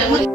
Hi.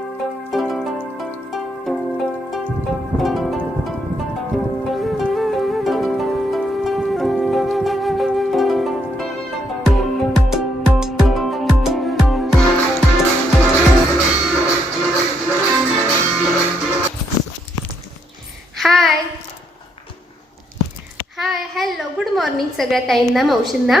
Hi hello good morning सगळ्या ताईंना मावशींना.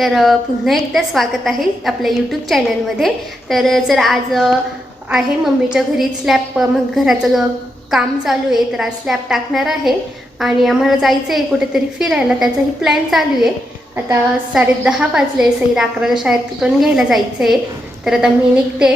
तर पुन्हा एकदा स्वागत आहे आपल्या यूट्यूब चॅनलमध्ये तर जर आज आहे मम्मीच्या घरी स्लॅब मग घराचं काम चालू आहे तर आज स्लॅब टाकणार आहे. आणि आम्हाला जायचं आहे कुठेतरी फिरायला त्याचाही प्लॅन चालू आहे. आता साडे दहा वाजले सईर अकराला शाळेत पण घ्यायला जायचं आहे तर आता मी निघते.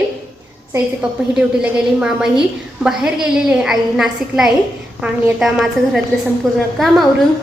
सईचे पप्पा ही ड्युटीला गेले मामाही बाहेर गेलेले आई नाशिकला आहे. आणि आता माझं घरातलं संपूर्ण काम आवरून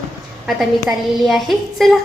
आता मी चाललेली आहे. चला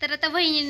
तर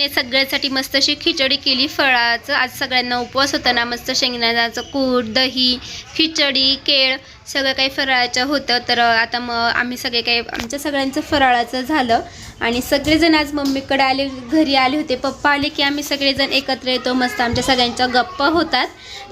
आता सगळ्यासाठी मस्त अशी खिचडी केली. फळाचं आज सगळ्यांना उपवास होता ना मस्त शेंगदाण्याचं कूट दही खिचडी केळ सगळं काही फराळाचं होतं. तर आता मग आम्ही सगळे काही आमच्या सगळ्यांचं फराळाचं झालं. आणि सगळेजण आज मम्मीकडे आले घरी आले होते. पप्पा आले की आम्ही सगळेजण एकत्र येतो. मस्त आमच्या सगळ्यांच्या गप्पा होतात.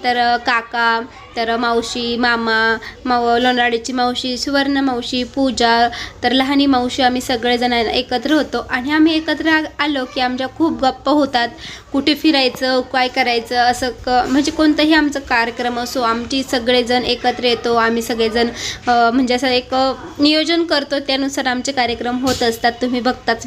तर काका तर मावशी मामा माव लोणावळ्याची मावशी सुवर्ण मावशी पूजा तर लहानी मावशी आम्ही सगळेजण एकत्र होतो. आणि आम्ही एकत्र आ- आलो की आमच्या खूप गप्पा होतात. कुठे फिरायचं काय करायचं असं क म्हणजे कोणताही आमचा कार्यक्रम असो आमची सगळेजण एकत्र येतो. आम्ही सगळेजण म्हणजे असं एक नियोजन करतो. त्यानुसार आमचे कार्यक्रम होत असतात. तुम्ही बघताच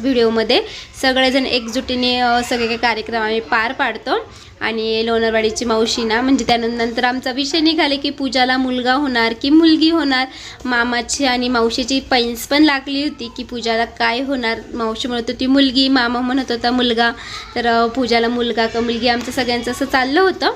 व्हिडिओमध्ये. सगळेजण एकजुटीने सगळे काही कार्यक्रम आम्ही पार पाडतो. आणि लोणारवाडीची मावशी ना म्हणजे त्यानंतर आमचा विषय निघाले की पूजाला मुलगा होणार की मुलगी होणार. मामाची आणि मावशीची पैन्स पण लागली होती की पूजाला काय होणार? मावशी म्हणत होती मुलगी. मामा म्हणत होता मुलगा. तर पूजाला मुलगा का मुलगी आमचं सगळ्यांचं असं चाललं होतं.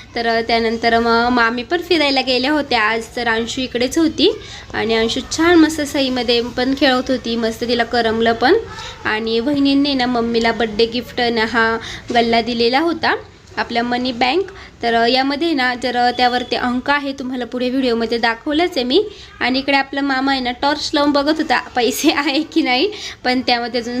तर त्यानंतर मग मामी पण फिरायला गेल्या होत्या. आज तर अंशू इकडेच होती. आणि अंशू छान मस्त सईमध्ये पण खेळत होती मस्त तिला करमलं पण. आणि वहिनींनी ना मम्मीला बड्डे गिफ्ट ना हा गल्ला दिलेला होता. आपल्या मनी बँक तर यामध्ये ना जर त्यावर त्यावरती अंक आहे तुम्हाला पुढे व्हिडिओमध्ये दाखवलंच आहे मी. आणि इकडे आपला मामा आहे ना टॉर्च लावून बघत होता पैसे आहे की नाही. पण त्यामध्ये अजून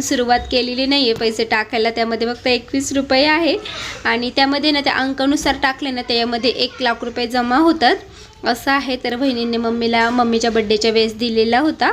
सुरुवात केलेली नाही आहे पैसे टाकायला. त्यामध्ये फक्त एकवीस रुपये आहे. आणि त्यामध्ये ना त्या अंकानुसार टाकले ना त्यामध्ये एक लाख रुपये जमा होतात. असं आहे. तर बहिणींनी मम्मीला मम्मीच्या बड्डेच्या वेळेस दिलेला होता.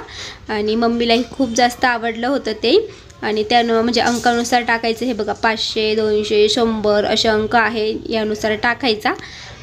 आणि मम्मीलाही खूप जास्त आवडलं होतं ते. आणि त्यानं म्हणजे अंकानुसार टाकायचं. हे बघा पाचशे दोनशे शंभर असे अंक आहे यानुसार टाकायचा.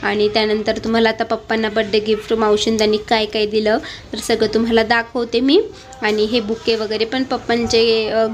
आणि त्यानंतर तुम्हाला आता पप्पांना बड्डे गिफ्ट मावशीन त्यांनी काय काय दिलं तर सगळं तुम्हाला दाखवते मी. आणि हे बुके वगैरे पण पप्पांचे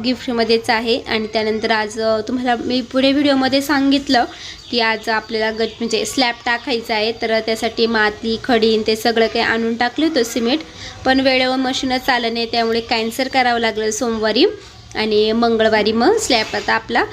गिफ्टमध्येच आहे. आणि त्यानंतर आज तुम्हाला मी पुढे व्हिडिओमध्ये सांगितलं की आज आपल्याला गट म्हणजे स्लॅब टाकायचा आहे. तर त्यासाठी माती खडीन ते सगळं काही आणून टाकलं होतं सिमेंट. पण वेळेवर मशीनच आलं नाही त्यामुळे कॅन्सल करावं लागलं सोमवारी. आणि मंगळवारी मग स्लॅब आता आपला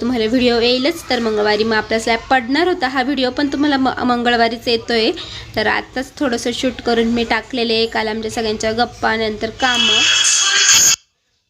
तुम्हाला व्हिडिओ येईलच तर मंगळवारी मग आपला स्लॅब पडणार होता हा व्हिडिओ पण तुम्हाला म मंगळवारीच येतो आहे तर आत्ताच थोडंसं शूट करून मी टाकलेले आहे काल आमच्या सगळ्यांच्या गप्पा नंतर कामं.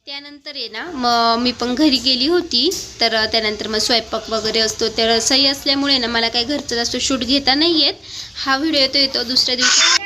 त्यानंतर आहे ना मग मी पण घरी गेली होती तर त्यानंतर मग स्वयंपाक वगैरे असतो तर सही असल्यामुळे ना मला काही घरचं जास्त शूट घेता नाही येत. हा व्हिडिओ येतो येतो दुसऱ्या दिवशी.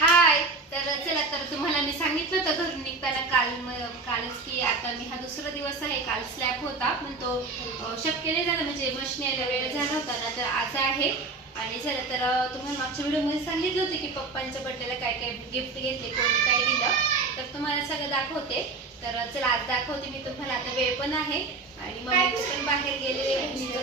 हाय तर चला तर तुम्हाला मी सांगितलं होतं घरून निघताना काल म- कालच की आता मी हा दुसरा दिवस आहे काल स्लॅब होता पण तो शक्य नाही झाला. म्हणजे मशीन यायला वेळ झाला होता ना तर आज आहे. आणि चला तर तुम्हाला मागच्या व्हिडिओमध्ये सांगितलं होतं की पप्पांच्या बड्डेला काय काय गिफ्ट घेतले कोणी काय दिलं. तर तुम्हाला सगळं दाखवते. तर चला आज दाखवते मी तुम्हाला. आता वेळ पण आहे. आणि मग पण बाहेर गेलेले बहिणीचा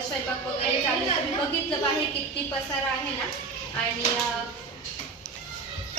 स्वयंपाक वगैरे चालू बघितलं बाहेर किती पसारा आहे ना. आणि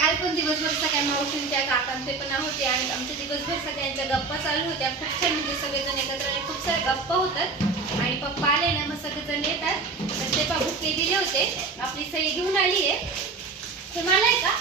काल पण दिवसभर सगळ्या मावशी त्या काकांचे पण होते आणि आमच्या दिवसभर सगळ्यांच्या गप्पा चालू होत्या. खूप छान म्हणजे सगळेजण एकत्र आले. खूप साऱ्या गप्पा होतात. आणि पप्पा आले ना मग सगळेजण येतात. तर ते बुके दिले होते. आपली सही घेऊन आली आहे. हे मला आहे का?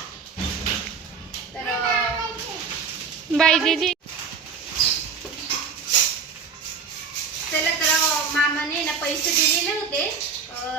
तर बाय दीदी. त्याला तर मामाने ना पैसे दिलेले होते.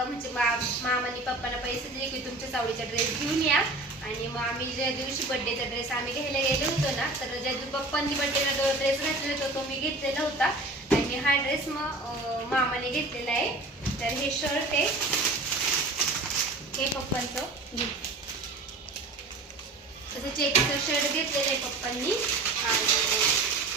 म्हणजे मा मामाने पप्पाला पैसे दिले की तुमच्या सावळीचा ड्रेस घेऊन या. आणि मग आम्ही ज्या दिवशी बड्डेचा ड्रेस आम्ही घ्यायला गेलो होतो ना तर ज्या दिवशी पप्पांनी बड्डेला जो ड्रेस घातलेला होता तो मी घेतलेला होता. आणि हा ड्रेस मग मामाने घेतलेला आहे. तर हे शर्ट आहे. हे पप्पांचं. तसं चेकचं शर्ट घेतलेलं आहे पप्पांनी. आणि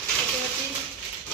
त्याच्यावरती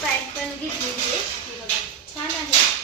पॅन्ट पण घेतलेली आहे. बघा छान आहे.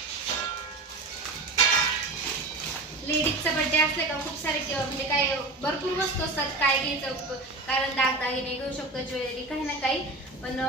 लेडीजचा बर्थडे असले का खूप सारे किंवा म्हणजे काय भरपूर वस्तू असतात काय घ्यायचं कारण दागदागिने घेऊ शकतो ज्वेलरी काही ना काही. पण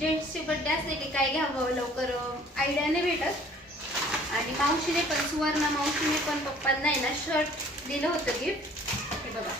जेंट्सचे बर्थडे असले की काय घ्यावं लवकर आयडिया नाही भेटत. आणि मावशीने पण सुवर्णा मावशीने पण पप्पांना आहे ना शर्ट दिलं होतं गिफ्ट हे हे बघा.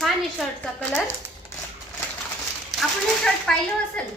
छान आहे शर्टचा कलर आपण हे शर्ट पाहिलं असेल?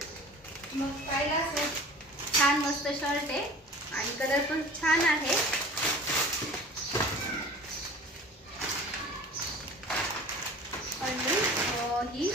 मग पाहिला असेल. छान मस्त शर्ट आहे आणि कलर पण छान आहे. आणि ही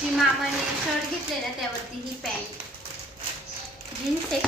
जी मामाने शर्ट घेतले ना त्यावरती ही पॅन्ट. जीन्स आहे.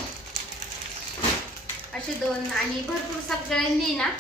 असे दोन आणि भरपूर सगळ्यांनी ना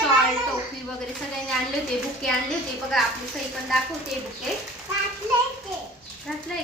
शॉल टोपी वगैरे सगळ्यांनी आणले होते बुके आणले होते. बघा आपली सही पण दाखवते बुके.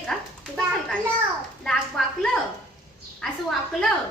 का? तू काय काढलं लाग वाकलं? असं वाकलं?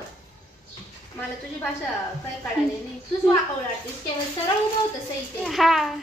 मला तुझी भाषा काय काढायला नाही. तूच वाकवलं वाटतेस केवळ सरळ उभं होतं सही ते हा.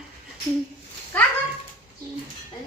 का ग?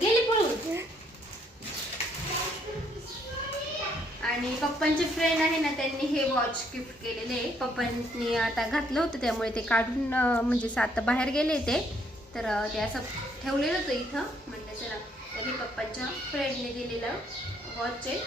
गेली पळून? आणि पप्पांचे फ्रेंड आहे ना त्यांनी हे वॉच गिफ्ट केलेले. पप्पांनी आता घातलं होतं त्यामुळे ते काढून म्हणजे आता बाहेर गेले ते. तर ते असं ठेवलेलं होतं इथं. म्हणलं चला तर पप्पांच्या फ्रेंडने दिलेलं वॉच आहे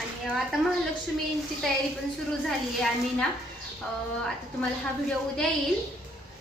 आणि आता महालक्ष्मींची तयारी पण सुरू झाली आहे आम्ही ना आता तुम्हाला हा व्हिडिओ उद्या येईल.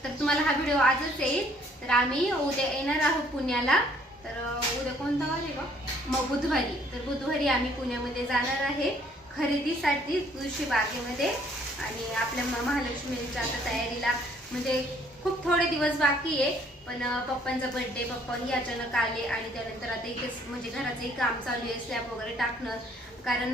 तर तुम्हाला हा व्हिडिओ आजच येईल. तर आम्ही उद्या येणार आहोत पुण्याला. तर उद्या कोणता वार आहे का मग बुधवारी. तर बुधवारी आम्ही पुण्यामध्ये जाणार आहे खरेदीसाठी तुळशी बागेमध्ये आणि आपल्या महालक्ष्मींच्या आता तयारीला म्हणजे खूप थोडे दिवस बाकी आहे पण पप्पांचा बर्थडे पप्पाही अचानक आले आणि त्यानंतर आता इथेच म्हणजे घराचंही काम चालू आहे स्लॅब वगैरे टाकणं. कारण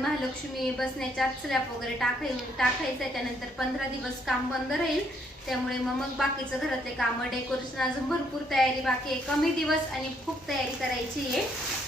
महालक्ष्मी बसण्याच्या स्लॅब वगैरे टाकाय टाकायचं आहे त्यानंतर पंधरा दिवस काम बंद राहील. त्यामुळे मग मग बाकीचं घरातले कामं डेकोरेशन अजून भरपूर तयारी बाकी आहे. कमी दिवस आणि खूप तयारी करायची आहे.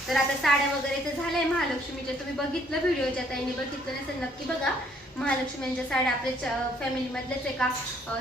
तर आता साड्या वगैरे तर झाल्या आहे महालक्ष्मीच्या. तुम्ही बघितलं व्हिडिओच्या ताईने बघितलं नसेल नक्की बघा. महालक्ष्मीच्या साड्या आपल्या फॅमिलीमधल्याच एका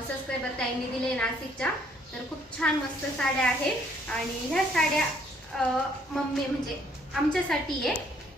सबस्क्रायबर ताईंनी दिले नाशिकच्या. तर खूप छान मस्त साड्या आहेत. आणि ह्या साड्या मम्मी म्हणजे आमच्यासाठी आहे.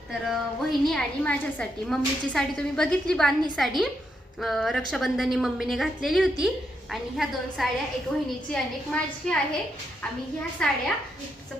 तर वहिनी आणि माझ्यासाठी. मम्मीची साडी तुम्ही बघितली बांधणी साडी. अं, रक्षाबंधनी मम्मीने घातलेली होती. आणि ह्या दोन साड्या एक वहिनीची आणि एक माझी आहे. आम्ही ह्या साड्या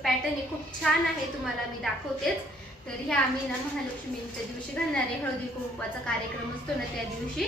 पॅटर्न हे खूप छान आहे. तुम्हाला मी दाखवतेच. तर ह्या आम्ही ना महालक्ष्मींच्या दिवशी घालणार आहे. हळदी कुंकवाचा कार्यक्रम असतो ना त्या दिवशी.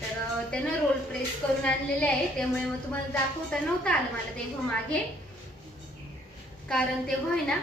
तर त्यानं रोल प्रेस करून आणलेले आहे. त्यामुळे मग तुम्हाला दाखवता नव्हतं आलं मला तेव्हा मागे. कारण तेव्हा आहे ना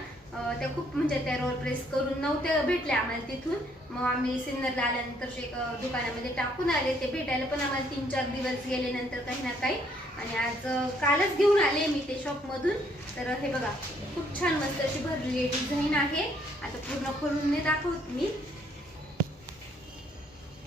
त्या खूप म्हणजे त्या रोल प्रेस करून नव्हत्या भेटल्या आम्हाला तिथून. मग आम्ही सिन्नरला आल्यानंतर जे दुकानामध्ये टाकून आले. ते भेटायला पण आम्हाला तीन चार दिवस गेले नंतर काही ना काही. आणि आज कालच घेऊन आले मी ते शॉपमधून तर हे बघा खूप छान मस्त अशी भरलेली डिझाईन आहे. आता पूर्ण खोलून नाही दाखवत मी.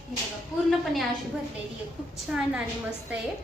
हे बघा पूर्णपणे अशी भरलेली आहे. खूप छान आणि मस्त आहे.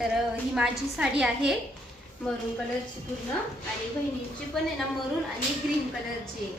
तर ही माझी साडी आहे मरून कलरची पूर्ण. आणि बहिणींची पण आहे ना मरून आणि ग्रीन कलरची.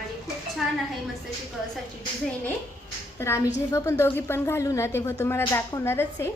आणि खूप छान आहे मस्त अशी कळसाची डिझाईन आहे. तर आम्ही जेव्हा पण दोघी पण घालू ना तेव्हा तुम्हाला दाखवणारच आहे.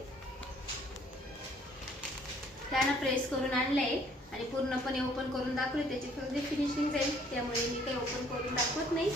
त्यानं प्रेस करून आणलंय. आणि पूर्णपणे ओपन करून दाखवले. त्याची थोडी फिनिशिंग जाईल त्यामुळे मी काही ओपन करून दाखवत नाही.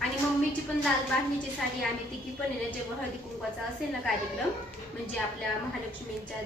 आणि मम्मीची पण लाल बांधणीची साडी आम्ही तिघी पण आहे ना जेव्हा हळदी कुंकवाचा असेल ना कार्यक्रम म्हणजे आपल्या महालक्ष्मींच्या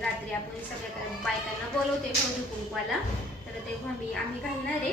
रात्री आपण सगळ्या बायकांना बोलवते हळदी कुंकवाला तर तेव्हा मी आम्ही घालणार आहे.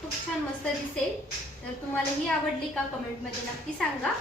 खूप छान मस्त दिसेल. तर तुम्हाला ही आवडली का कमेंटमध्ये नक्की सांगा.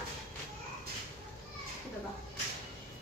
बघा.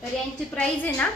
तर यांची प्राईज आहे ना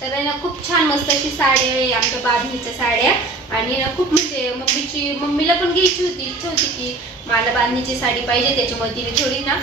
तर आहे ना खूप छान मस्त अशी साडी आहे आमच्या बांधणीच्या साड्या. आणि ना खूप म्हणजे मम्मीची मम्मीला पण घ्यायची होती इच्छा होती की मला बांधणीची साडी पाहिजे त्याच्यामुळे तिने थोडी ना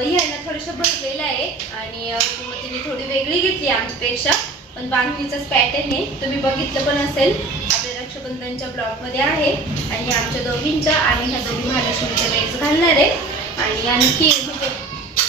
हे ना थोडंसं भरलेलं आहे. आणि मग तिने थोडी वेगळी घेतली आमच्यापेक्षा पण बांधणीचाच पॅटर्न आहे. तुम्ही बघितलं पण असेल आपल्या रक्षाबंधनच्या ब्लॉगमध्ये आहे. आणि आमच्या दोघींच्या आणि ह्या दोघी महालक्ष्मीच्या ड्रेस घालणार आहे. आणि आणखी म्हणजे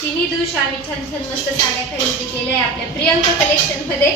तिन्ही दिवशी आम्ही छान छान मस्त साड्या खरेदी केल्या आहे आपल्या प्रियंका कलेक्शनमध्ये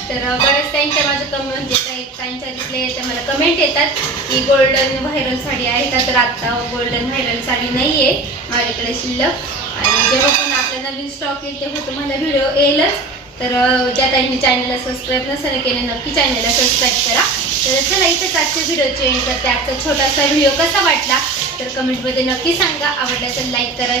तर बऱ्याच त्यांच्या माझं कमेंट म्हणजे येत काही त्यांच्या तिथले तर मला कमेंट येतात की गोल्डन व्हायरल साडी आहे का? तर आत्ता गोल्डन व्हायरल साडी नाही आहे माझ्याकडे शिल्लक. आणि जेव्हा पण आपला नवीन स्टॉक येईल तेव्हा तुम्हाला व्हिडिओ येईलच. तर ज्या ताईंनी चॅनलला सबस्क्राईब नसेल केले नक्की चॅनलला सबस्क्राईब करा. तर चला इथेच आजच्या व्हिडिओचे एंड करते. आजचा छोटासा व्हिडिओ कसा वाटला? तर कमेंटमध्ये नक्की सांगा. आवडला तर लाईक करा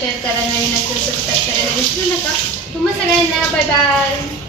शेअर करा. नवीन असेल सबस्क्राईब करायला विसरू नका. तुम्हा सगळ्यांना बाय बाय